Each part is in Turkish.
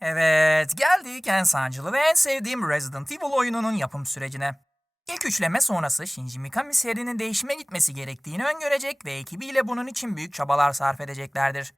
Evet, geldik en sancılı ve en sevdiğim Resident Evil oyununun yapım sürecine. İlk üçleme sonrası Shinji Mikami serinin değişime gitmesi gerektiğini öngörecek ve ekibiyle bunun için büyük çabalar sarf edeceklerdir.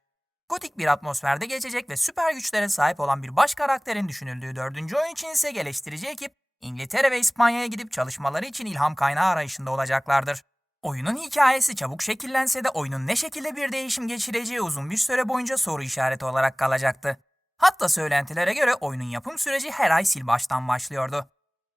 Gotik bir atmosferde geçecek ve süper güçlere sahip olan bir baş karakterin düşünüldüğü dördüncü oyun için ise geliştirici ekip, İngiltere ve İspanya'ya gidip çalışmaları için ilham kaynağı arayışında olacaklardır. Oyunun hikayesi çabuk şekillense de oyunun ne şekilde bir değişim geçireceği uzun bir süre boyunca soru işareti olarak kalacaktı. Hatta söylentilere göre oyunun yapım süreci her ay sil baştan başlıyordu.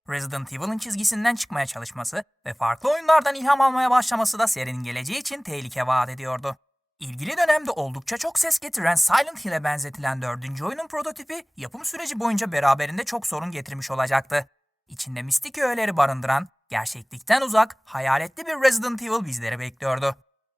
Resident Evil'ın çizgisinden çıkmaya çalışması ve farklı oyunlardan ilham almaya başlaması da serinin geleceği için tehlike vaat ediyordu. İlgili dönemde oldukça çok ses getiren Silent Hill'e benzetilen dördüncü oyunun prototipi yapım süreci boyunca beraberinde çok sorun getirmiş olacaktı. İçinde mistik öğeleri barındıran, gerçeklikten uzak, hayaletli bir Resident Evil bizleri bekliyordu.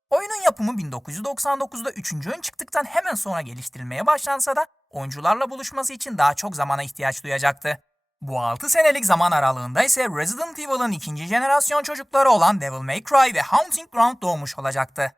Oyunun yapımı 1999'da 3. oyun çıktıktan hemen sonra geliştirilmeye başlansa da oyuncularla buluşması için daha çok zamana ihtiyaç duyacaktı. Bu 6 senelik zaman aralığında ise Resident Evil'ın ikinci jenerasyon çocukları olan Devil May Cry ve Haunting Ground doğmuş olacaktı.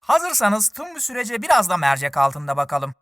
Hazırsanız tüm bu sürece biraz da mercek altında bakalım.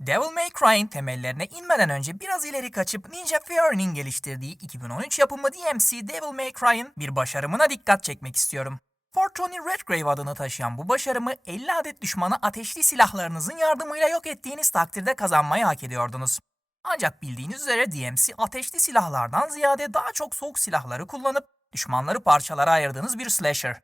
Devil May Cry'in temellerine inmeden önce biraz ileri kaçıp Ninja Theory'nin geliştirdiği 2013 yapımı DMC Devil May Cry'ın bir başarımına dikkat çekmek istiyorum. Fort Tony Redgrave adını taşıyan bu başarımı 50 adet düşmanı ateşli silahlarınızın yardımıyla yok ettiğiniz takdirde kazanmayı hak ediyordunuz. Ancak bildiğiniz üzere DMC ateşli silahlardan ziyade daha çok soğuk silahları kullanıp düşmanları parçalara ayırdığınız bir slasher.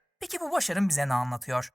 Peki bu başarım bize ne anlatıyor?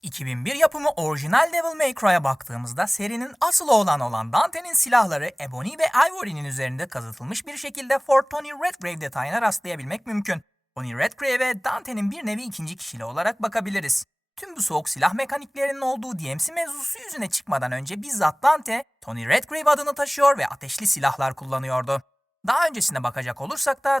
2001 yapımı orijinal Devil May Cry'a baktığımızda serinin asıl oğlan olan Dante'nin silahları Ebony ve Ivory'nin üzerinde kazıtılmış bir şekilde Fort Tony Redgrave detayına rastlayabilmek mümkün. Tony Redgrave'e Dante'nin bir nevi ikinci kişiliği olarak bakabiliriz. Tüm bu soğuk silah mekaniklerinin olduğu DMC mevzusu yüzüne çıkmadan önce bizzat Dante, Tony Redgrave adını taşıyor ve ateşli silahlar kullanıyordu. Daha öncesine bakacak olursak da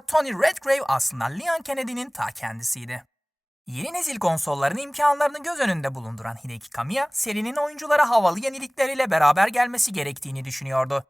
Tony Redgrave aslında Leon Kennedy'nin ta kendisiydi. Yeni nesil konsolların imkanlarını göz önünde bulunduran Hideki Kamiya, serinin oyunculara havalı yenilikleriyle beraber gelmesi gerektiğini düşünüyordu.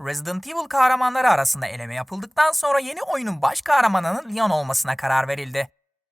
Resident Evil kahramanları arasında eleme yapıldıktan sonra yeni oyunun baş kahramanının Leon olmasına karar verildi.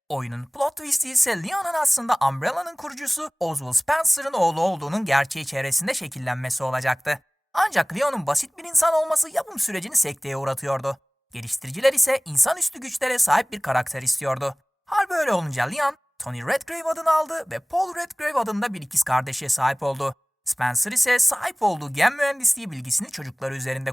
Oyunun plot twist'i ise Leon'un aslında Umbrella'nın kurucusu Oswald Spencer'ın oğlu olduğunun gerçeği çevresinde şekillenmesi olacaktı. Ancak Leon'un basit bir insan olması yapım sürecini sekteye uğratıyordu. Geliştiriciler ise insanüstü güçlere sahip bir karakter istiyordu. Hal böyle olunca Leon, Tony Redgrave adını aldı ve Paul Redgrave adında bir ikiz kardeşe sahip oldu. Spencer ise sahip olduğu gen mühendisliği bilgisini çocukları üzerinde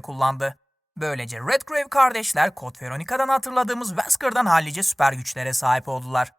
kullandı. Böylece Redgrave kardeşler Code Veronica'dan hatırladığımız Wesker'dan hallice süper güçlere sahip oldular.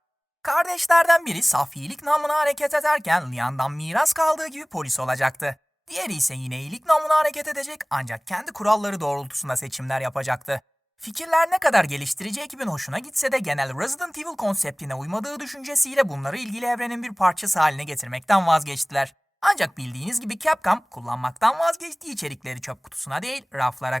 Kardeşlerden biri saf iyilik namına hareket ederken Leon'dan miras kaldığı gibi polis olacaktı. Diğeri ise yine iyilik namına hareket edecek ancak kendi kuralları doğrultusunda seçimler yapacaktı. Fikirler ne kadar geliştirici ekibin hoşuna gitse de genel Resident Evil konseptine uymadığı düşüncesiyle bunları ilgili evrenin bir parçası haline getirmekten vazgeçtiler. Ancak bildiğiniz gibi Capcom kullanmaktan vazgeçtiği içerikleri çöp kutusuna değil raflara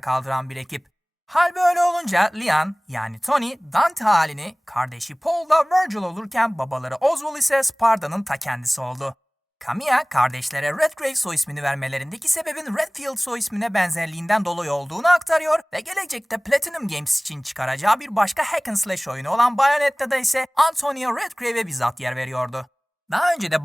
kaldıran bir ekip. Hal böyle olunca Leon yani Tony Dante halini kardeşi Paul da Virgil olurken babaları Oswald ise Sparta'nın ta kendisi oldu. Kamiya kardeşlere Redgrave soy ismini vermelerindeki sebebin Redfield soy ismine benzerliğinden dolayı olduğunu aktarıyor ve gelecekte Platinum Games için çıkaracağı bir başka hack and slash oyunu olan Bayonetta'da ise Antonio Redgrave'e bizzat yer veriyordu. Daha önce de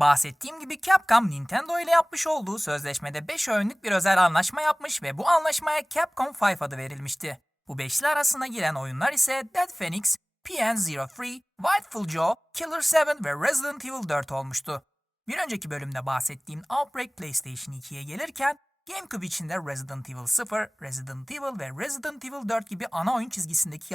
bahsettiğim gibi Capcom Nintendo ile yapmış olduğu sözleşmede 5 öğünlük bir özel anlaşma yapmış ve bu anlaşmaya Capcom 5 adı verilmişti. Bu beşli arasına giren oyunlar ise Dead Phoenix, PN03, Whiteful Joe, Killer 7 ve Resident Evil 4 olmuştu. Bir önceki bölümde bahsettiğim Outbreak PlayStation 2'ye gelirken GameCube içinde Resident Evil 0, Resident Evil ve Resident Evil 4 gibi ana oyun çizgisindeki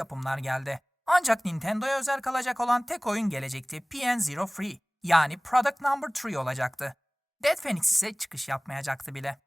yapımlar geldi. Ancak Nintendo'ya özel kalacak olan tek oyun gelecekti PN03 yani Product Number 3 olacaktı. Dead Phoenix ise çıkış yapmayacaktı bile.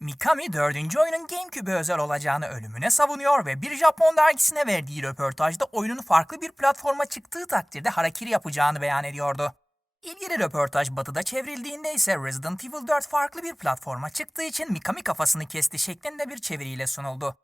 Mikami dördüncü oyunun GameCube'e özel olacağını ölümüne savunuyor ve bir Japon dergisine verdiği röportajda oyunun farklı bir platforma çıktığı takdirde harakiri yapacağını beyan ediyordu. İlgili röportaj batıda çevrildiğinde ise Resident Evil 4 farklı bir platforma çıktığı için Mikami kafasını kesti şeklinde bir çeviriyle sunuldu.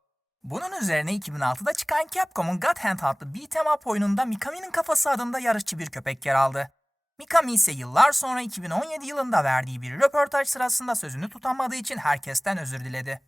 Bunun üzerine 2006'da çıkan Capcom'un God Hand adlı beat'em up oyununda Mikami'nin kafası adında yarışçı bir köpek yer aldı. Mikami ise yıllar sonra 2017 yılında verdiği bir röportaj sırasında sözünü tutamadığı için herkesten özür diledi.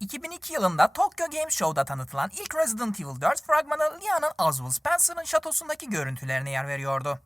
2002 yılında Tokyo Game Show'da tanıtılan ilk Resident Evil 4 fragmanı Leon'un Oswald Spencer'ın şatosundaki görüntülerine yer veriyordu.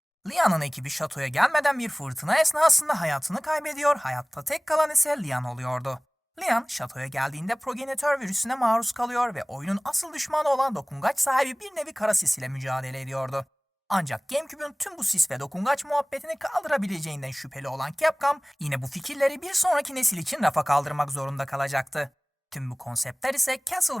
Leon'un ekibi şatoya gelmeden bir fırtına esnasında hayatını kaybediyor, hayatta tek kalan ise Leon oluyordu. Leon, şatoya geldiğinde progenitör virüsüne maruz kalıyor ve oyunun asıl düşmanı olan dokungaç sahibi bir nevi kara sis ile mücadele ediyordu. Ancak GameCube'un tüm bu sis ve dokungaç muhabbetini kaldırabileceğinden şüpheli olan Capcom, yine bu fikirleri bir sonraki nesil için rafa kaldırmak zorunda kalacaktı. Tüm bu konseptler ise Castle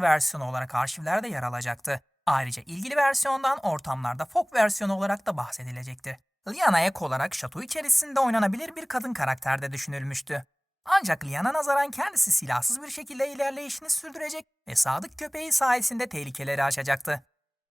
versiyonu olarak arşivlerde yer alacaktı. Ayrıca ilgili versiyondan ortamlarda folk versiyonu olarak da bahsedilecekti. Liana ek olarak şato içerisinde oynanabilir bir kadın karakterde düşünülmüştü. Ancak Liana nazaran kendisi silahsız bir şekilde ilerleyişini sürdürecek ve sadık köpeği sayesinde tehlikeleri aşacaktı.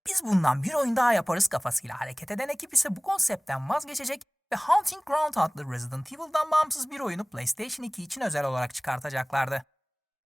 Biz bundan bir oyun daha yaparız kafasıyla hareket eden ekip ise bu konseptten vazgeçecek ve Haunting Ground adlı Resident Evil'dan bağımsız bir oyunu PlayStation 2 için özel olarak çıkartacaklardı.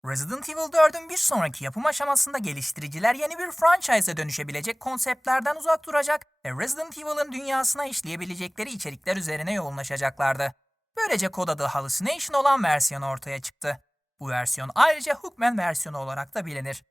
Resident Evil 4'ün bir sonraki yapım aşamasında geliştiriciler yeni bir franchise'e dönüşebilecek konseptlerden uzak duracak ve Resident Evil'ın dünyasına işleyebilecekleri içerikler üzerine yoğunlaşacaklardı. Böylece kod adı Hallucination olan versiyon ortaya çıktı. Bu versiyon ayrıca Hookman versiyonu olarak da bilinir.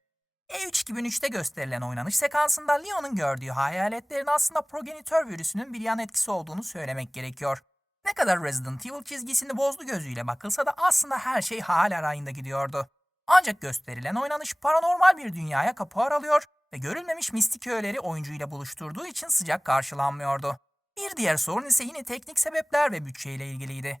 E3 2003'te gösterilen oynanış sekansında Leon'un gördüğü hayaletlerin aslında progenitör virüsünün bir yan etkisi olduğunu söylemek gerekiyor. Ne kadar Resident Evil çizgisini bozdu gözüyle bakılsa da aslında her şey hala rayında gidiyordu. Ancak gösterilen oynanış paranormal bir dünyaya kapı aralıyor ve görülmemiş mistik öğeleri oyuncuyla buluşturduğu için sıcak karşılanmıyordu. Bir diğer sorun ise yine teknik sebepler ve bütçeyle ilgiliydi.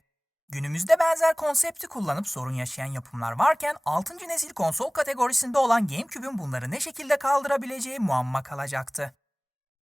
Günümüzde benzer konsepti kullanıp sorun yaşayan yapımlar varken 6. nesil konsol kategorisinde olan GameCube'un bunları ne şekilde kaldırabileceği muamma kalacaktı.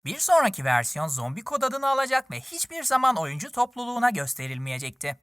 Bir sonraki versiyon zombi kod adını alacak ve hiçbir zaman oyuncu topluluğuna gösterilmeyecekti.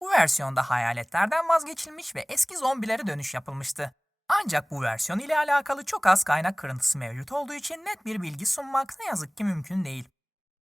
Bu versiyonda hayaletlerden vazgeçilmiş ve eski zombilere dönüş yapılmıştı. Ancak bu versiyon ile alakalı çok az kaynak kırıntısı mevcut olduğu için net bir bilgi sunmak ne yazık ki mümkün değil.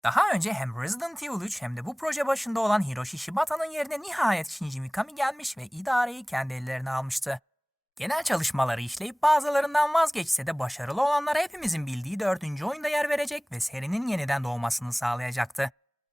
Daha önce hem Resident Evil 3 hem de bu proje başında olan Hiroshi Shibata'nın yerine nihayet Shinji Mikami gelmiş ve idareyi kendi ellerine almıştı. Genel çalışmaları işleyip bazılarından vazgeçse de başarılı olanlara hepimizin bildiği dördüncü oyunda yer verecek ve serinin yeniden doğmasını sağlayacaktı.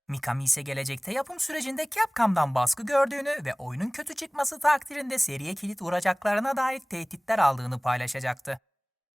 Mikami ise gelecekte yapım sürecinde Capcom'dan baskı gördüğünü ve oyunun kötü çıkması takdirinde seriye kilit vuracaklarına dair tehditler aldığını paylaşacaktı.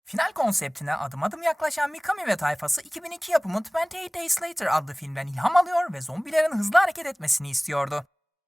Final konseptine adım adım yaklaşan Mikami ve tayfası 2002 yapımı 28 Days Later adlı filmden ilham alıyor ve zombilerin hızlı hareket etmesini istiyordu.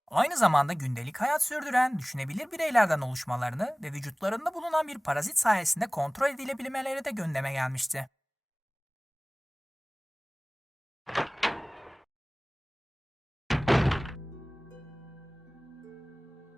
Aynı zamanda gündelik hayat sürdüren, düşünebilir bireylerden oluşmalarını ve vücutlarında bulunan bir parazit sayesinde kontrol edilebilmeleri de gündeme gelmişti.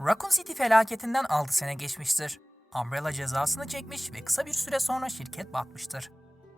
Raccoon City felaketinden 6 sene geçmiştir. Umbrella cezasını çekmiş ve kısa bir süre sonra şirket batmıştır.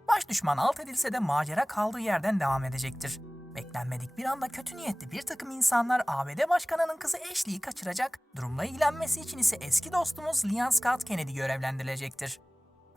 Baş düşman alt edilse de macera kaldığı yerden devam edecektir. Beklenmedik bir anda kötü niyetli bir takım insanlar ABD Başkanı'nın kızı Ashley'i kaçıracak, durumla ilgilenmesi için ise eski dostumuz Leon Scott Kennedy görevlendirilecektir.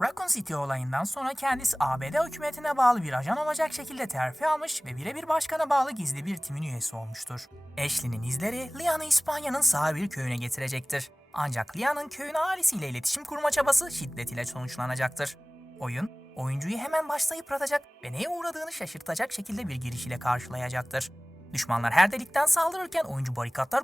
Raccoon City olayından sonra kendisi ABD hükümetine bağlı bir ajan olacak şekilde terfi almış ve birebir başkana bağlı gizli bir timin üyesi olmuştur. Ashley'nin izleri Leon'u İspanya'nın sağ bir köyüne getirecektir. Ancak Leon'un köyün ailesiyle iletişim kurma çabası şiddet ile sonuçlanacaktır. Oyun, oyuncuyu hemen başta yıpratacak ve neye uğradığını şaşırtacak şekilde bir giriş ile karşılayacaktır. Düşmanlar her delikten saldırırken oyuncu barikatlar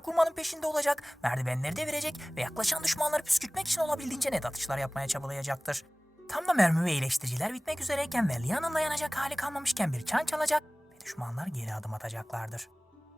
kurmanın peşinde olacak, merdivenleri devirecek ve yaklaşan düşmanları püskürtmek için olabildiğince net atışlar yapmaya çabalayacaktır. Tam da mermi ve iyileştiriciler bitmek üzereyken ve Lian'ın dayanacak hali kalmamışken bir çan çalacak ve düşmanlar geri adım atacaklardır.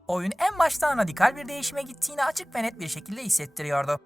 Oyun en baştan radikal bir değişime gittiğini açık ve net bir şekilde hissettiriyordu.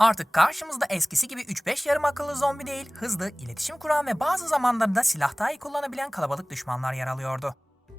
Artık karşımızda eskisi gibi 3-5 yarım akıllı zombi değil, hızlı, iletişim kuran ve bazı zamanlarda silah dahi kullanabilen kalabalık düşmanlar yer alıyordu.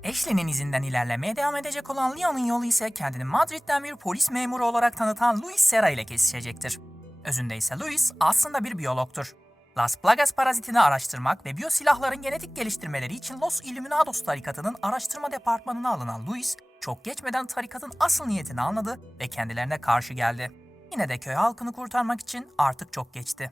Ashley'nin izinden ilerlemeye devam edecek olan Leon'un yolu ise kendini Madrid'den bir polis memuru olarak tanıtan Luis Serra ile kesişecektir. Özünde ise Luis aslında bir biyologtur. Las Plagas parazitini araştırmak ve biyosilahların genetik geliştirmeleri için Los Illuminados tarikatının araştırma departmanına alınan Luis, çok geçmeden tarikatın asıl niyetini anladı ve kendilerine karşı geldi. Yine de köy halkını kurtarmak için artık çok geçti.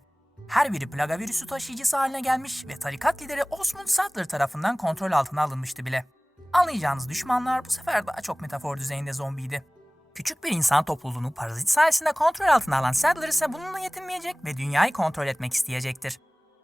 Her biri plaga virüsü taşıyıcısı haline gelmiş ve tarikat lideri Osmond Sattler tarafından kontrol altına alınmıştı bile. Anlayacağınız düşmanlar bu sefer daha çok metafor düzeyinde zombiydi. Küçük bir insan topluluğunu parazit sayesinde kontrol altına alan Sadler ise bununla yetinmeyecek ve dünyayı kontrol etmek isteyecektir.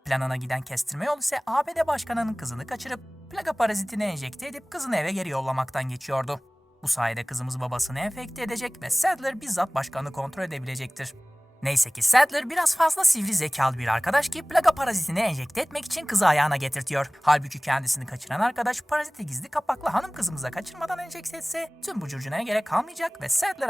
Planına giden kestirme yol ise ABD başkanının kızını kaçırıp plaga parazitini enjekte edip kızını eve geri yollamaktan geçiyordu. Bu sayede kızımız babasını enfekte edecek ve Sadler bizzat başkanı kontrol edebilecektir. Neyse ki Sadler biraz fazla sivri zekalı bir arkadaş ki plaga parazitini enjekte etmek için kızı ayağına getirtiyor. Halbuki kendisini kaçıran arkadaş paraziti gizli kapaklı hanım kızımıza kaçırmadan enjekte etse tüm bu curcunaya gerek kalmayacak ve Sadler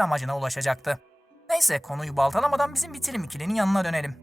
amacına ulaşacaktı. Neyse konuyu baltalamadan bizim bitirim ikilinin yanına dönelim.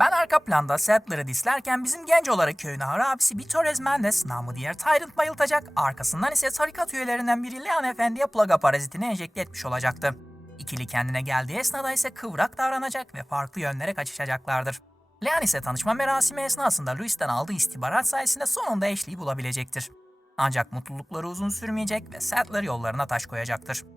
Ben arka planda Sattler'ı dislerken bizim genç olarak köyün ağır abisi bir Torres Mendes namı diğer Tyrant bayıltacak. Arkasından ise tarikat üyelerinden biri Leon Efendi'ye plaga parazitini enjekte etmiş olacaktı. İkili kendine geldiği esnada ise kıvrak davranacak ve farklı yönlere kaçışacaklardır. Leon ise tanışma merasimi esnasında Louis'ten aldığı istihbarat sayesinde sonunda Ashley'i bulabilecektir. Ancak mutlulukları uzun sürmeyecek ve Sattler yollarına taş koyacaktır.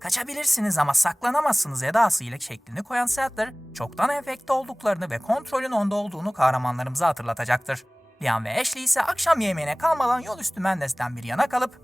Kaçabilirsiniz ama saklanamazsınız edasıyla şeklini koyan Sattler, çoktan enfekte olduklarını ve kontrolün onda olduğunu kahramanlarımıza hatırlatacaktır. Liam ve Ashley ise akşam yemeğine kalmadan yol üstü Mendes'ten bir yana kalıp...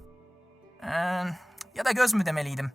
"Ee, ya da göz mü demeliydim?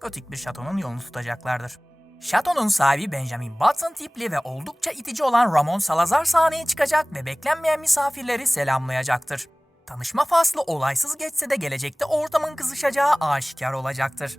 Gotik bir şatonun yolunu tutacaklardır. Şatonun sahibi Benjamin Button tipli ve oldukça itici olan Ramon Salazar sahneye çıkacak ve beklenmeyen misafirleri selamlayacaktır. Tanışma faslı olaysız geçse de gelecekte ortamın kızışacağı aşikar olacaktır.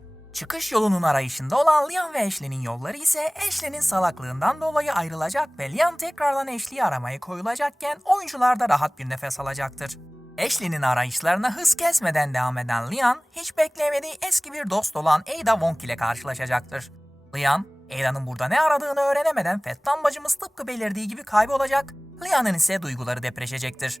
Çıkış yolunun arayışında olan Liam ve Ashley'nin yolları ise Ashley'nin salaklığından dolayı ayrılacak ve Liam tekrardan Ashley'i aramaya koyulacakken oyuncular da rahat bir nefes alacaktır. Ashley'nin arayışlarına hız kesmeden devam eden Liam, hiç beklemediği eski bir dost olan Ada Wong ile karşılaşacaktır. Liam, Ada'nın burada ne aradığını öğrenemeden Fettan bacımız tıpkı belirdiği gibi kaybolacak, Liam'ın ise duyguları depreşecektir.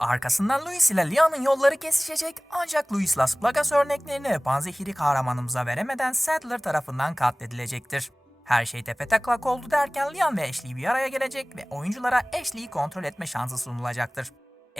Arkasından Louis ile Liam'ın yolları kesişecek ancak Louis Las Plagas örneklerini panzehiri kahramanımıza veremeden Sadler tarafından katledilecektir. Her şey tepetaklak oldu derken Liam ve Ashley bir araya gelecek ve oyunculara Ashley'i kontrol etme şansı sunulacaktır.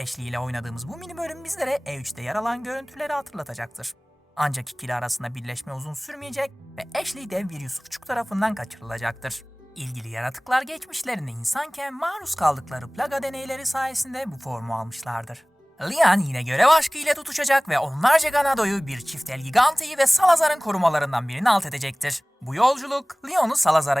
Ashley ile oynadığımız bu mini bölüm bizlere E3'te yer alan görüntüleri hatırlatacaktır. Ancak ikili arasında birleşme uzun sürmeyecek ve Ashley dev bir Yusufçuk tarafından kaçırılacaktır. İlgili yaratıklar geçmişlerinde insanken maruz kaldıkları plaga deneyleri sayesinde bu formu almışlardır. Lian yine görev aşkıyla tutuşacak ve onlarca Ganado'yu bir çift el giganteyi ve Salazar'ın korumalarından birini alt edecektir. Bu yolculuk Leon'u Salazar'a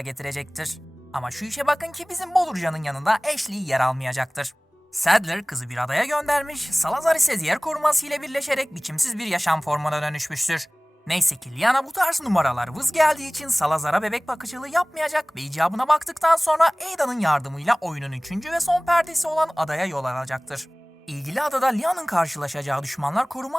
getirecektir. Ama şu işe bakın ki bizim Bolurcan'ın yanında Ashley yer almayacaktır. Sadler kızı bir adaya göndermiş, Salazar ise diğer korumasıyla birleşerek biçimsiz bir yaşam formuna dönüşmüştür. Neyse ki Liana bu tarz numaralar vız geldiği için Salazar'a bebek bakıcılığı yapmayacak ve icabına baktıktan sonra Ada'nın yardımıyla oyunun üçüncü ve son perdesi olan adaya yol alacaktır. İlgili adada Lian'ın karşılaşacağı düşmanlar koruma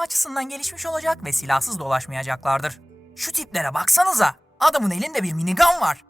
açısından gelişmiş olacak ve silahsız dolaşmayacaklardır. Şu tiplere baksanıza! Adamın elinde bir minigun var.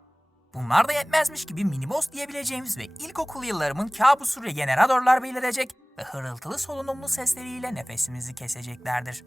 Bunlar da yetmezmiş gibi miniboss diyebileceğimiz ve ilkokul yıllarımın kabusu regeneratörler belirecek ve hırıltılı solunumlu sesleriyle nefesimizi keseceklerdir.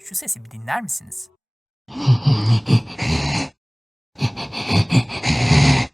Şu sesi bir dinler misiniz?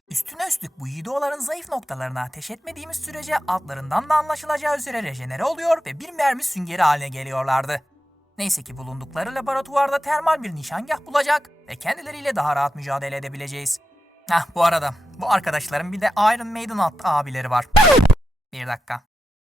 Üstüne üstlük bu yiğidoların zayıf noktalarına ateş etmediğimiz sürece altlarından da anlaşılacağı üzere rejenere oluyor ve bir mermi süngeri haline geliyorlardı. Neyse ki bulundukları laboratuvarda termal bir nişangah bulacak ve kendileriyle daha rahat mücadele edebileceğiz. Heh bu arada bu arkadaşların bir de Iron Maiden adlı abileri var. Bir dakika.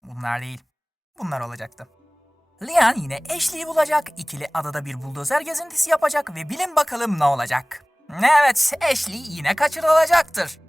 Bunlar değil. Bunlar olacaktı. Lian yine Ashley'i bulacak, ikili adada bir buldozer gezintisi yapacak ve bilin bakalım ne olacak. Evet, Ashley yine kaçırılacaktır.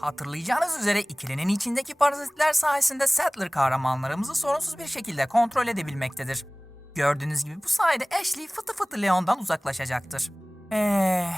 Hatırlayacağınız üzere ikilinin içindeki parazitler sayesinde Sattler kahramanlarımızı sorunsuz bir şekilde kontrol edebilmektedir. Gördüğünüz gibi bu sayede Ashley fıtı fıtı Leon'dan uzaklaşacaktır. Eee...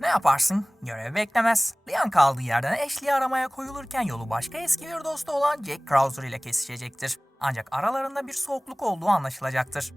Ne yaparsın? Görev beklemez. Leon kaldığı yerden Ashley'i aramaya koyulurken yolu başka eski bir dostu olan Jack Krauser ile kesişecektir. Ancak aralarında bir soğukluk olduğu anlaşılacaktır.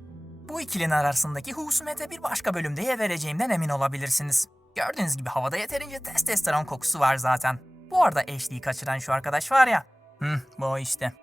Bu ikilinin arasındaki husumete bir başka bölümde yer vereceğimden emin olabilirsiniz. Gördüğünüz gibi havada yeterince testosteron kokusu var zaten. Bu arada Ashley'i kaçıran şu arkadaş var ya. Hı, bu işte.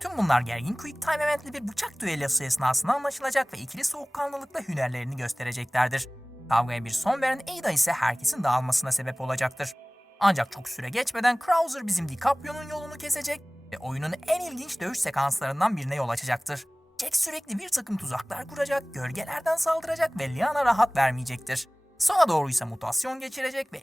Tüm bunlar gergin Quick Time eventli bir bıçak düellosu esnasında anlaşılacak ve ikili soğukkanlılıkla hünerlerini göstereceklerdir. Kavgaya bir son veren Ada ise herkesin dağılmasına sebep olacaktır. Ancak çok süre geçmeden Krauser bizim DiCaprio'nun yolunu kesecek ve oyunun en ilginç dövüş sekanslarından birine yol açacaktır. Jack sürekli bir takım tuzaklar kuracak, gölgelerden saldıracak ve Liana rahat vermeyecektir. Sona doğru ise mutasyon geçirecek ve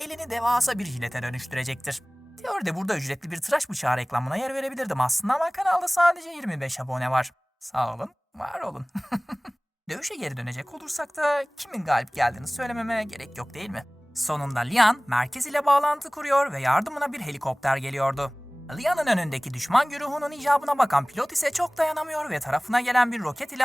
elini devasa bir jilete dönüştürecektir. Teoride burada ücretli bir tıraş bıçağı reklamına yer verebilirdim aslında ama kanalda sadece 25 abone var. Sağ olun, var olun. Dövüşe geri dönecek olursak da kimin galip geldiğini söylememe gerek yok değil mi? Sonunda Lian merkez ile bağlantı kuruyor ve yardımına bir helikopter geliyordu. Lian'ın önündeki düşman güruhunun icabına bakan pilot ise çok dayanamıyor ve tarafına gelen bir roket ile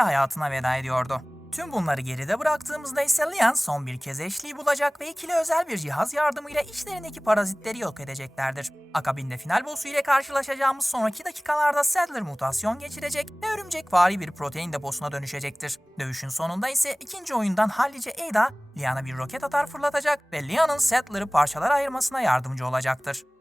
hayatına veda ediyordu. Tüm bunları geride bıraktığımızda ise Lian son bir kez eşliği bulacak ve ikili özel bir cihaz yardımıyla içlerindeki parazitleri yok edeceklerdir. Akabinde final boss'u ile karşılaşacağımız sonraki dakikalarda Sadler mutasyon geçirecek ve örümcekvari bir protein deposuna dönüşecektir. Dövüşün sonunda ise ikinci oyundan hallice Ada, Lian'a bir roket atar fırlatacak ve Lian'ın Sadler'ı parçalara ayırmasına yardımcı olacaktır.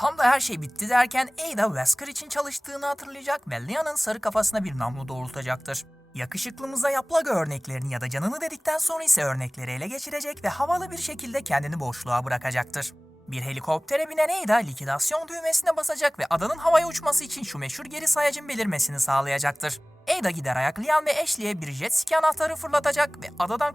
Tam da her şey bitti derken Ada Wesker için çalıştığını hatırlayacak ve Lian'ın sarı kafasına bir namlu doğrultacaktır. Yakışıklımıza yaplaga örneklerini ya da canını dedikten sonra ise örnekleri ele geçirecek ve havalı bir şekilde kendini boşluğa bırakacaktır. Bir helikoptere binen Ada likidasyon düğmesine basacak ve adanın havaya uçması için şu meşhur geri sayacın belirmesini sağlayacaktır. Ada gider ayak ve Ashley'e bir jet ski anahtarı fırlatacak ve adadan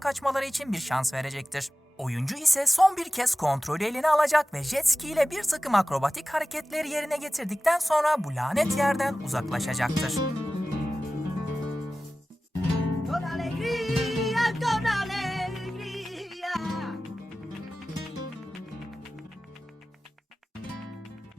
kaçmaları için bir şans verecektir. Oyuncu ise son bir kez kontrolü eline alacak ve jet ski ile bir takım akrobatik hareketleri yerine getirdikten sonra bu lanet yerden uzaklaşacaktır.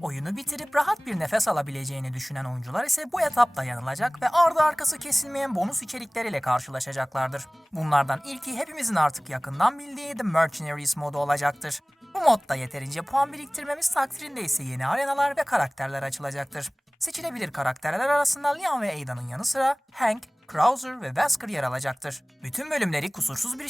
Oyunu bitirip rahat bir nefes alabileceğini düşünen oyuncular ise bu etapta yanılacak ve ardı arkası kesilmeyen bonus içerikleriyle karşılaşacaklardır. Bunlardan ilki hepimizin artık yakından bildiği The Mercenaries modu olacaktır. Bu modda yeterince puan biriktirmemiz takdirinde ise yeni arenalar ve karakterler açılacaktır. Seçilebilir karakterler arasında Leon ve Ada'nın yanı sıra Hank, Krauser ve Wesker yer alacaktır. Bütün bölümleri kusursuz bir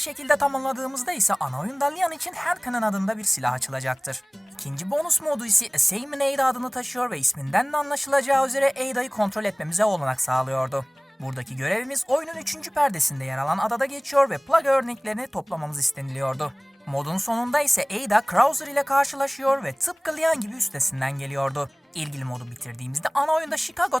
şekilde tamamladığımızda ise ana oyunda Leon için Handcannon adında bir silah açılacaktır. İkinci bonus modu ise Assaimin Ada adını taşıyor ve isminden de anlaşılacağı üzere Ada'yı kontrol etmemize olanak sağlıyordu. Buradaki görevimiz oyunun 3. perdesinde yer alan adada geçiyor ve plug örneklerini toplamamız isteniliyordu. Modun sonunda ise Ada Krauser ile karşılaşıyor ve tıpkı Leon gibi üstesinden geliyordu. İlgili modu bitirdiğimizde ana oyunda Chicago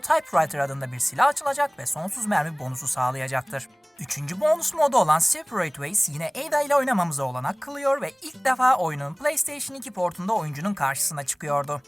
Typewriter adında bir silah açılacak ve sonsuz mermi bonusu sağlayacaktır. Üçüncü bonus modu olan Separate Ways yine Ada ile oynamamıza olanak kılıyor ve ilk defa oyunun PlayStation 2 portunda oyuncunun karşısına çıkıyordu.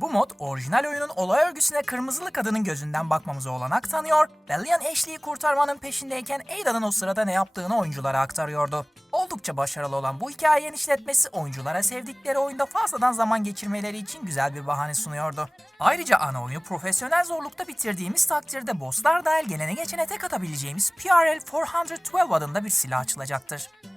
Bu mod orijinal oyunun olay örgüsüne kırmızılı kadının gözünden bakmamıza olanak tanıyor ve Leon Ashley'i kurtarmanın peşindeyken Ada'nın o sırada ne yaptığını oyunculara aktarıyordu. Oldukça başarılı olan bu hikayenin işletmesi oyunculara sevdikleri oyunda fazladan zaman geçirmeleri için güzel bir bahane sunuyordu. Ayrıca ana oyunu profesyonel zorlukta bitirdiğimiz takdirde bosslar dahil gelene geçene tek atabileceğimiz PRL 412 adında bir silah açılacaktır.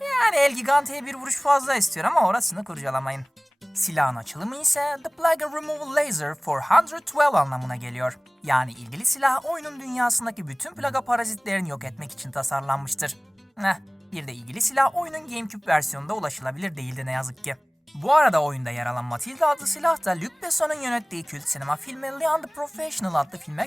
Yani El Gigante'ye bir vuruş fazla istiyor ama orasını kurcalamayın. Silahın açılımı ise The Plague Removal Laser 412 anlamına geliyor. Yani ilgili silah oyunun dünyasındaki bütün plaga parazitlerini yok etmek için tasarlanmıştır. Heh, bir de ilgili silah oyunun GameCube versiyonunda ulaşılabilir değildi ne yazık ki. Bu arada oyunda yer alan Matilda adlı silah da Luc Besson'un yönettiği kült sinema filmi Leon the Professional adlı filme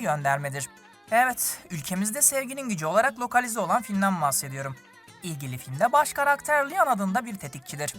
göndermedir. Evet, ülkemizde sevginin gücü olarak lokalize olan filmden bahsediyorum. İlgili filmde baş karakter Leon adında bir tetikçidir.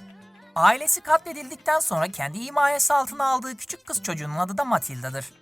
Ailesi katledildikten sonra kendi himayesi altına aldığı küçük kız çocuğunun adı da Matilda'dır.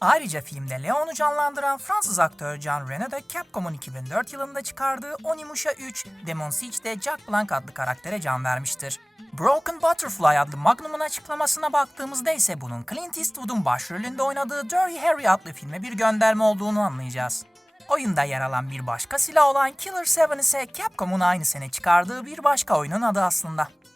Ayrıca filmde Leon'u canlandıran Fransız aktör Jean Reno da Capcom'un 2004 yılında çıkardığı Onimusha 3 Demon Siege'de Jack Blanc adlı karaktere can vermiştir. Broken Butterfly adlı Magnum'un açıklamasına baktığımızda ise bunun Clint Eastwood'un başrolünde oynadığı Dirty Harry adlı filme bir gönderme olduğunu anlayacağız. Oyunda yer alan bir başka silah olan Killer 7 ise Capcom'un aynı sene çıkardığı bir başka oyunun adı aslında.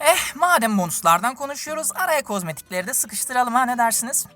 Eh madem bonuslardan konuşuyoruz araya kozmetikleri de sıkıştıralım ha ne dersiniz?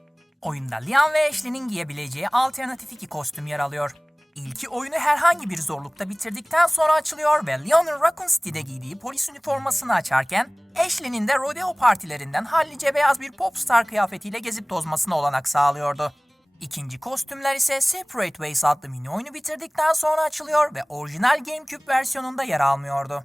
Oyunda Liam ve Ashley'nin giyebileceği alternatif iki kostüm yer alıyor. İlki oyunu herhangi bir zorlukta bitirdikten sonra açılıyor ve Leon'un Raccoon City'de giydiği polis üniformasını açarken Ashley'nin de rodeo partilerinden hallice beyaz bir popstar kıyafetiyle gezip tozmasına olanak sağlıyordu. İkinci kostümler ise Separate Ways adlı mini oyunu bitirdikten sonra açılıyor ve orijinal GameCube versiyonunda yer almıyordu.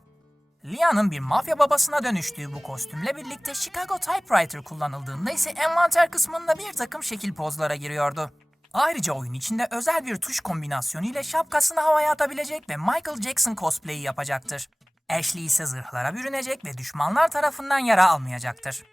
Lia'nın bir mafya babasına dönüştüğü bu kostümle birlikte Chicago Typewriter kullanıldığında ise envanter kısmında bir takım şekil pozlara giriyordu. Ayrıca oyun içinde özel bir tuş kombinasyonu ile şapkasını havaya atabilecek ve Michael Jackson cosplay'i yapacaktır. Ashley ise zırhlara bürünecek ve düşmanlar tarafından yara almayacaktır.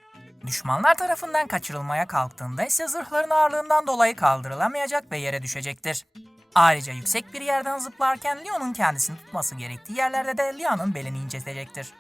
Düşmanlar tarafından kaçırılmaya kalktığında ise zırhların ağırlığından dolayı kaldırılamayacak ve yere düşecektir. Ayrıca yüksek bir yerden zıplarken Leon'un kendisini tutması gerektiği yerlerde de Leon'un belini incitecektir.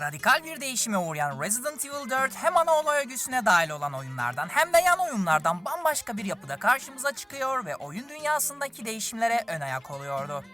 Radikal bir değişime uğrayan Resident Evil 4 hem ana olay örgüsüne dahil olan oyunlardan hem de yan oyunlardan bambaşka bir yapıda karşımıza çıkıyor ve oyun dünyasındaki değişimlere ön ayak oluyordu.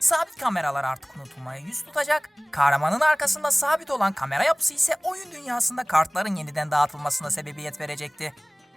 Sabit kameralar artık unutulmaya yüz tutacak, kahramanın arkasında sabit olan kamera yapısı ise oyun dünyasında kartların yeniden dağıtılmasına sebebiyet verecekti.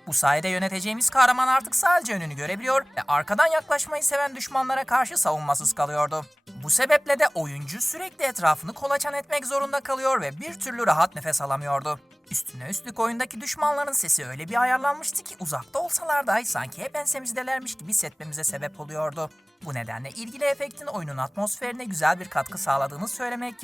Bu sayede yöneteceğimiz kahraman artık sadece önünü görebiliyor ve arkadan yaklaşmayı seven düşmanlara karşı savunmasız kalıyordu. Bu sebeple de oyuncu sürekli etrafını kolaçan etmek zorunda kalıyor ve bir türlü rahat nefes alamıyordu. Üstüne üstlük oyundaki düşmanların sesi öyle bir ayarlanmıştı ki uzakta olsalar dahi sanki hep ensemizdelermiş gibi hissetmemize sebep oluyordu. Bu nedenle ilgili efektin oyunun atmosferine güzel bir katkı sağladığını söylemek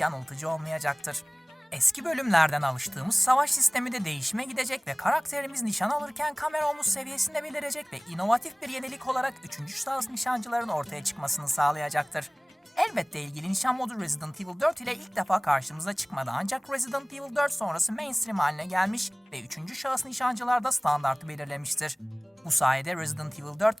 yanıltıcı olmayacaktır. Eski bölümlerden alıştığımız savaş sistemi de değişime gidecek ve karakterimiz nişan alırken kamera omuz seviyesinde belirecek ve inovatif bir yenilik olarak 3. şahıs nişancıların ortaya çıkmasını sağlayacaktır. Elbette ilgili nişan modu Resident Evil 4 ile ilk defa karşımıza çıkmadı ancak Resident Evil 4 sonrası mainstream haline gelmiş ve 3. şahıs nişancılarda standartı belirlemiştir. Bu sayede Resident Evil 4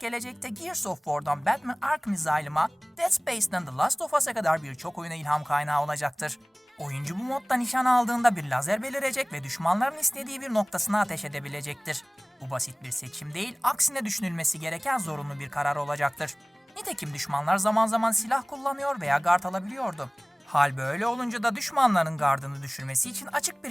gelecekte Gears of War'dan Batman Arkham Asylum'a, Dead Space'den The Last of Us'a kadar birçok oyuna ilham kaynağı olacaktır. Oyuncu bu modda nişan aldığında bir lazer belirecek ve düşmanların istediği bir noktasına ateş edebilecektir. Bu basit bir seçim değil, aksine düşünülmesi gereken zorunlu bir karar olacaktır. Nitekim düşmanlar zaman zaman silah kullanıyor veya gard alabiliyordu. Hal böyle olunca da düşmanların gardını düşürmesi için açık bir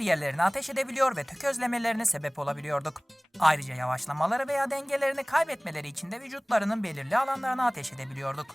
yerlerine ateş edebiliyor ve tökezlemelerine sebep olabiliyorduk. Ayrıca yavaşlamaları veya dengelerini kaybetmeleri için de vücutlarının belirli alanlarına ateş edebiliyorduk.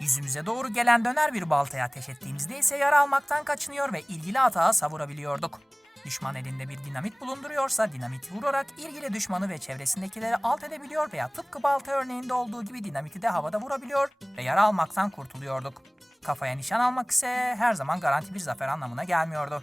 Yüzümüze doğru gelen döner bir baltaya ateş ettiğimizde ise yara almaktan kaçınıyor ve ilgili atağa savurabiliyorduk. Düşman elinde bir dinamit bulunduruyorsa dinamiti vurarak ilgili düşmanı ve çevresindekileri alt edebiliyor veya tıpkı balta örneğinde olduğu gibi dinamiti de havada vurabiliyor ve yara almaktan kurtuluyorduk. Kafaya nişan almak ise her zaman garanti bir zafer anlamına gelmiyordu.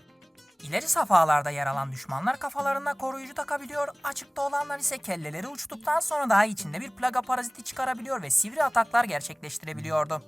İleri safhalarda yer alan düşmanlar kafalarına koruyucu takabiliyor, açıkta olanlar ise kelleleri uçtuktan sonra daha içinde bir plaga paraziti çıkarabiliyor ve sivri ataklar gerçekleştirebiliyordu.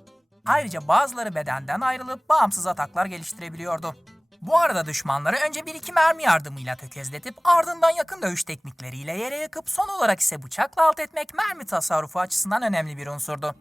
Ayrıca bazıları bedenden ayrılıp bağımsız ataklar geliştirebiliyordu. Bu arada düşmanları önce bir iki mermi yardımıyla tökezletip ardından yakın dövüş teknikleriyle yere yakıp son olarak ise bıçakla alt etmek mermi tasarrufu açısından önemli bir unsurdu.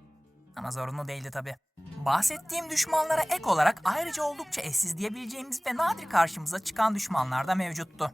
Ama zorunlu değildi tabi. Bahsettiğim düşmanlara ek olarak ayrıca oldukça eşsiz diyebileceğimiz ve nadir karşımıza çıkan düşmanlar da mevcuttu.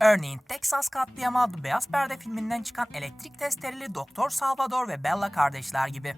Örneğin Texas Katliamı adlı Beyaz Perde filminden çıkan elektrik testereli Doktor Salvador ve Bella kardeşler gibi.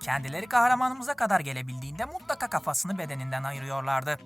Kendileri kahramanımıza kadar gelebildiğinde mutlaka kafasını bedeninden ayırıyorlardı.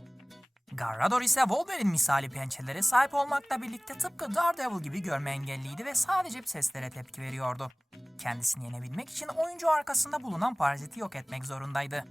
Garrador ise Wolverine misali pençelere sahip olmakla birlikte tıpkı Daredevil gibi görme engelliydi ve sadece seslere tepki veriyordu. Kendisini yenebilmek için oyuncu arkasında bulunan paraziti yok etmek zorundaydı.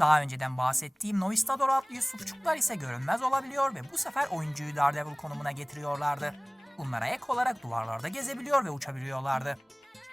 Daha önceden bahsettiğim Novistador adlı Yusufçuklar ise görünmez olabiliyor ve bu sefer oyuncuyu Daredevil konumuna getiriyorlardı. Bunlara ek olarak duvarlarda gezebiliyor ve uçabiliyorlardı.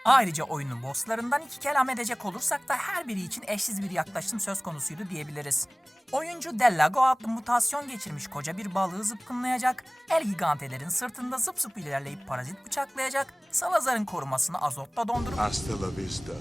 Ayrıca oyunun bosslarından iki kelam edecek olursak da her biri için eşsiz bir yaklaşım söz konusuydu diyebiliriz. Oyuncu Dellago adlı mutasyon geçirmiş koca bir balığı zıpkınlayacak, El Gigantelerin sırtında zıp zıp ilerleyip parazit bıçaklayacak, Salazar'ın korumasını azotla dondurup Hasta la vista,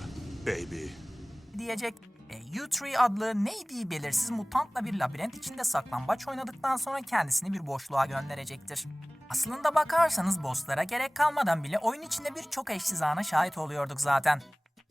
baby. diyecek ve U3 adlı neydi belirsiz mutantla bir labirent içinde saklambaç oynadıktan sonra kendisini bir boşluğa gönderecektir. Aslında bakarsanız bosslara gerek kalmadan bile oyun içinde birçok eşsiz ana şahit oluyorduk zaten.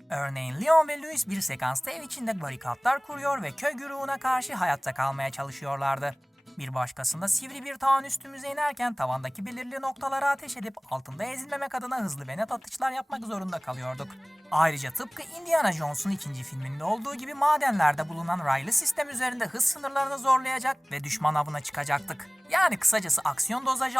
Örneğin Leon ve Louis bir sekansta ev içinde barikatlar kuruyor ve köy güruğuna karşı hayatta kalmaya çalışıyorlardı. Bir başkasında sivri bir tağın üstümüze inerken tavandaki belirli noktalara ateş edip altında ezilmemek adına hızlı ve net atışlar yapmak zorunda kalıyorduk. Ayrıca tıpkı Indiana Jones'un ikinci filminde olduğu gibi madenlerde bulunan raylı sistem üzerinde hız sınırlarını zorlayacak ve düşman avına çıkacaktık. Yani kısacası aksiyon dozajı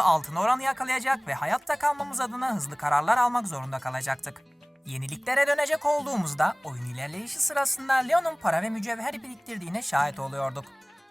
altın oranı yakalayacak ve hayatta kalmamız adına hızlı kararlar almak zorunda kalacaktık. Yeniliklere dönecek olduğumuzda oyun ilerleyişi sırasında Leon'un para ve mücevher biriktirdiğine şahit oluyorduk.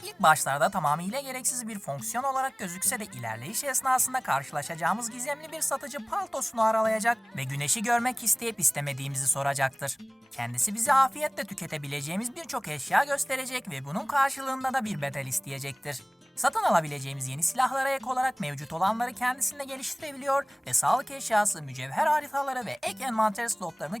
İlk başlarda tamamıyla gereksiz bir fonksiyon olarak gözükse de ilerleyiş esnasında karşılaşacağımız gizemli bir satıcı paltosunu aralayacak ve güneşi görmek isteyip istemediğimizi soracaktır. Kendisi bize afiyetle tüketebileceğimiz birçok eşya gösterecek ve bunun karşılığında da bir bedel isteyecektir. Satın alabileceğimiz yeni silahlara ek olarak mevcut olanları kendisinde geliştirebiliyor ve sağlık eşyası, mücevher haritaları ve ek envanter slotlarını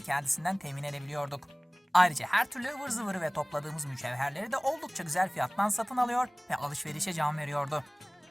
kendisinden temin edebiliyorduk. Ayrıca her türlü ıvır zıvırı ve topladığımız mücevherleri de oldukça güzel fiyattan satın alıyor ve alışverişe can veriyordu.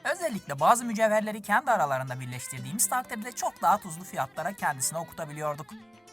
Özellikle bazı mücevherleri kendi aralarında birleştirdiğimiz takdirde çok daha tuzlu fiyatlara kendisine okutabiliyorduk.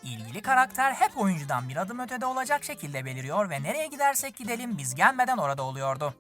İlgili karakter hep oyuncudan bir adım ötede olacak şekilde beliriyor ve nereye gidersek gidelim biz gelmeden orada oluyordu.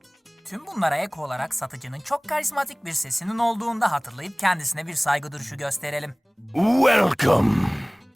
Tüm bunlara ek olarak satıcının çok karizmatik bir sesinin olduğunda hatırlayıp kendisine bir saygı duruşu gösterelim. Welcome.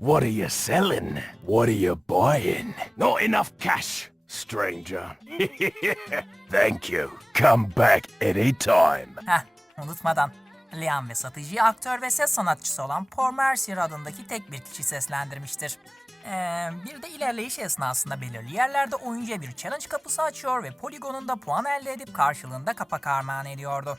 What are you selling? What are you buying? Not enough cash, stranger. Thank you. Come back anytime. Heh, unutmadan. Liam ve satıcıyı aktör ve ses sanatçısı olan Paul Mercier adındaki tek bir kişi seslendirmiştir. Ee, bir de ilerleyiş esnasında belirli yerlerde oyuncuya bir challenge kapısı açıyor ve poligonunda puan elde edip karşılığında kapak armağan ediyordu.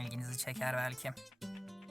İlginizi çeker belki.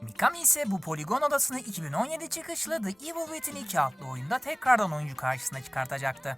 Mikami ise bu poligon odasını 2017 çıkışlı The Evil Within 2 adlı oyunda tekrardan oyuncu karşısına çıkartacaktı.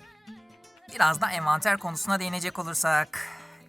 Biraz da envanter konusuna değinecek olursak,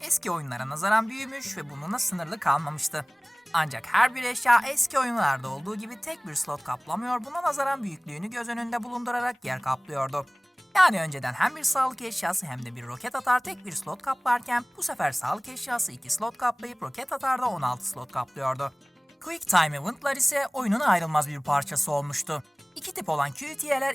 eski oyunlara nazaran büyümüş ve bununla sınırlı kalmamıştı. Ancak her bir eşya eski oyunlarda olduğu gibi tek bir slot kaplamıyor, buna nazaran büyüklüğünü göz önünde bulundurarak yer kaplıyordu. Yani önceden hem bir sağlık eşyası hem de bir roket atar tek bir slot kaplarken bu sefer sağlık eşyası 2 slot kaplayıp roket atar da 16 slot kaplıyordu. Quick Time Event'lar ise oyunun ayrılmaz bir parçası olmuştu. İki tip olan QTE'ler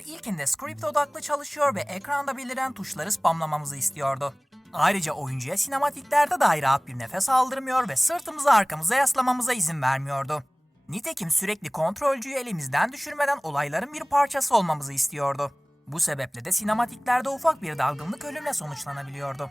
ilkinde script odaklı çalışıyor ve ekranda beliren tuşları spamlamamızı istiyordu. Ayrıca oyuncuya sinematiklerde dahi rahat bir nefes aldırmıyor ve sırtımızı arkamıza yaslamamıza izin vermiyordu. Nitekim sürekli kontrolcüyü elimizden düşürmeden olayların bir parçası olmamızı istiyordu. Bu sebeple de sinematiklerde ufak bir dalgınlık ölümle sonuçlanabiliyordu.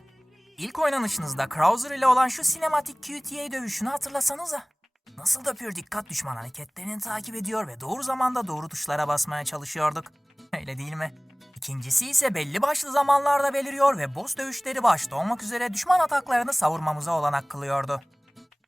İlk oynanışınızda Krauser ile olan şu sinematik QTA dövüşünü hatırlasanıza. Nasıl da pür dikkat düşman hareketlerini takip ediyor ve doğru zamanda doğru tuşlara basmaya çalışıyorduk. Öyle değil mi? İkincisi ise belli başlı zamanlarda beliriyor ve boss dövüşleri başta olmak üzere düşman ataklarını savurmamıza olanak kılıyordu.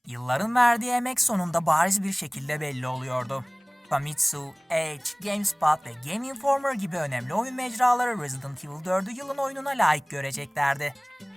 Yılların verdiği emek sonunda bariz bir şekilde belli oluyordu. Famitsu, Edge, GameSpot ve Game Informer gibi önemli oyun mecraları Resident Evil 4'ü yılın oyununa layık göreceklerdi.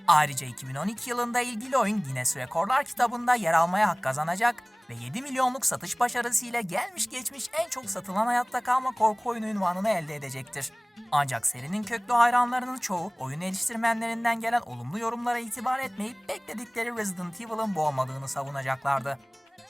Ayrıca 2012 yılında ilgili oyun Guinness Rekorlar kitabında yer almaya hak kazanacak ve 7 milyonluk satış başarısıyla gelmiş geçmiş en çok satılan hayatta kalma korku oyunu ünvanını elde edecektir. Ancak serinin köklü hayranlarının çoğu oyun eleştirmenlerinden gelen olumlu yorumlara itibar etmeyip bekledikleri Resident Evil'ın bu savunacaklardı.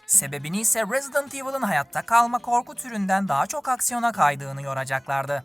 Sebebini ise Resident Evil'ın hayatta kalma korku türünden daha çok aksiyona kaydığını yoracaklardı.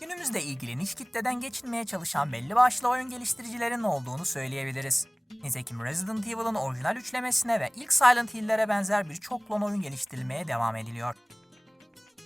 Günümüzde ilgili niş kitleden geçinmeye çalışan belli başlı oyun geliştiricilerin olduğunu söyleyebiliriz. Nitekim Resident Evil'ın orijinal üçlemesine ve ilk Silent Hill'lere benzer birçok klon oyun geliştirilmeye devam ediliyor.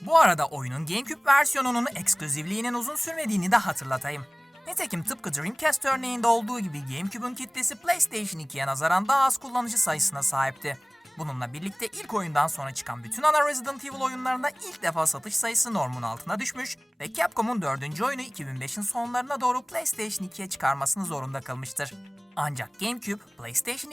Bu arada oyunun GameCube versiyonunun ekskluzivliğinin uzun sürmediğini de hatırlatayım. Nitekim tıpkı Dreamcast örneğinde olduğu gibi GameCube'un kitlesi PlayStation 2'ye nazaran daha az kullanıcı sayısına sahipti. Bununla birlikte ilk oyundan sonra çıkan bütün ana Resident Evil oyunlarında ilk defa satış sayısı normun altına düşmüş ve Capcom'un dördüncü oyunu 2005'in sonlarına doğru PlayStation 2'ye çıkarmasını zorunda kılmıştır. Ancak GameCube, PlayStation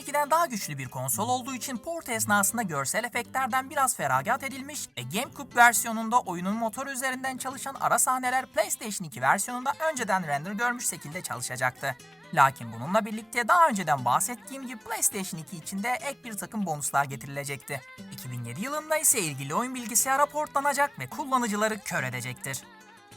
2'den daha güçlü bir konsol olduğu için port esnasında görsel efektlerden biraz feragat edilmiş ve GameCube versiyonunda oyunun motoru üzerinden çalışan ara sahneler PlayStation 2 versiyonunda önceden render görmüş şekilde çalışacaktı. Lakin bununla birlikte daha önceden bahsettiğim gibi PlayStation 2 için de ek bir takım bonuslar getirilecekti. 2007 yılında ise ilgili oyun bilgisayara portlanacak ve kullanıcıları kör edecektir.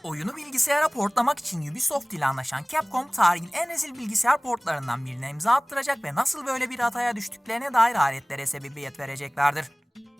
Oyunu bilgisayara portlamak için Ubisoft ile anlaşan Capcom tarihin en rezil bilgisayar portlarından birine imza attıracak ve nasıl böyle bir hataya düştüklerine dair aletlere sebebiyet vereceklerdir.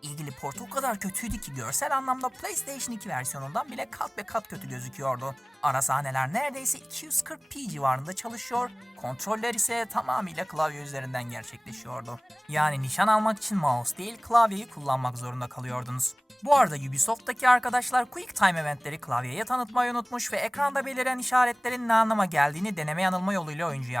İlgili port o kadar kötüydü ki görsel anlamda PlayStation 2 versiyonundan bile kat be kat kötü gözüküyordu. Ara sahneler neredeyse 240p civarında çalışıyor, kontroller ise tamamıyla klavye üzerinden gerçekleşiyordu. Yani nişan almak için mouse değil klavyeyi kullanmak zorunda kalıyordunuz. Bu arada Ubisoft'taki arkadaşlar Quick Time eventleri klavyeye tanıtmayı unutmuş ve ekranda beliren işaretlerin ne anlama geldiğini deneme yanılma yoluyla oyuncuya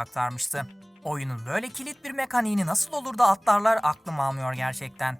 aktarmıştı. Oyunun böyle kilit bir mekaniğini nasıl olur da atlarlar aklım almıyor gerçekten.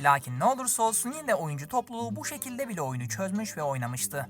Lakin ne olursa olsun yine de oyuncu topluluğu bu şekilde bile oyunu çözmüş ve oynamıştı.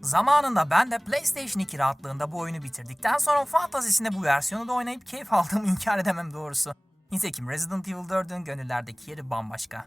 Zamanında ben de PlayStation 2 rahatlığında bu oyunu bitirdikten sonra fantazisinde bu versiyonu da oynayıp keyif aldığımı inkar edemem doğrusu. Nitekim Resident Evil 4'ün gönüllerdeki yeri bambaşka.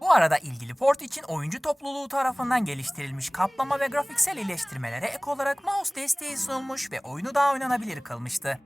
Bu arada ilgili port için oyuncu topluluğu tarafından geliştirilmiş kaplama ve grafiksel iyileştirmelere ek olarak mouse desteği sunulmuş ve oyunu daha oynanabilir kılmıştı.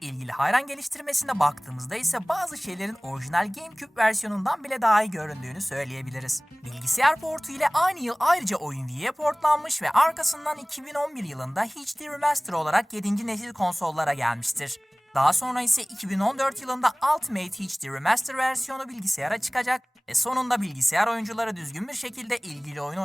İlgili hayran geliştirmesine baktığımızda ise bazı şeylerin orijinal GameCube versiyonundan bile daha iyi göründüğünü söyleyebiliriz. Bilgisayar portu ile aynı yıl ayrıca oyun Wii'ye portlanmış ve arkasından 2011 yılında HD Remaster olarak 7. nesil konsollara gelmiştir. Daha sonra ise 2014 yılında Ultimate HD Remaster versiyonu bilgisayara çıkacak ve sonunda bilgisayar oyuncuları düzgün bir şekilde ilgili oyunu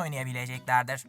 oynayabileceklerdir.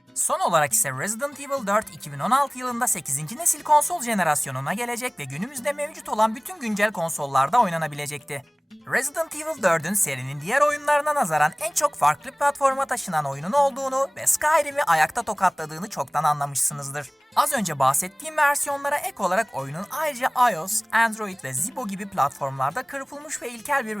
Son olarak ise Resident Evil 4 2016 yılında 8. nesil konsol jenerasyonuna gelecek ve günümüzde mevcut olan bütün güncel konsollarda oynanabilecekti. Resident Evil 4'ün serinin diğer oyunlarına nazaran en çok farklı platforma taşınan oyunun olduğunu ve Skyrim'i ayakta tokatladığını çoktan anlamışsınızdır. Az önce bahsettiğim versiyonlara ek olarak oyunun ayrıca iOS, Android ve Zibo gibi platformlarda kırpılmış ve ilkel bir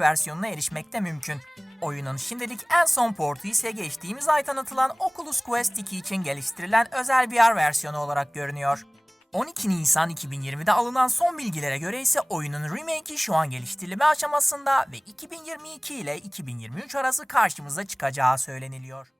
versiyonuna erişmek de mümkün. Oyunun şimdilik en son portu ise geçtiğimiz ay tanıtılan Oculus Quest 2 için geliştirilen özel VR versiyonu olarak görünüyor. 12 Nisan 2020'de alınan son bilgilere göre ise oyunun remake'i şu an geliştirilme aşamasında ve 2022 ile 2023 arası karşımıza çıkacağı söyleniliyor.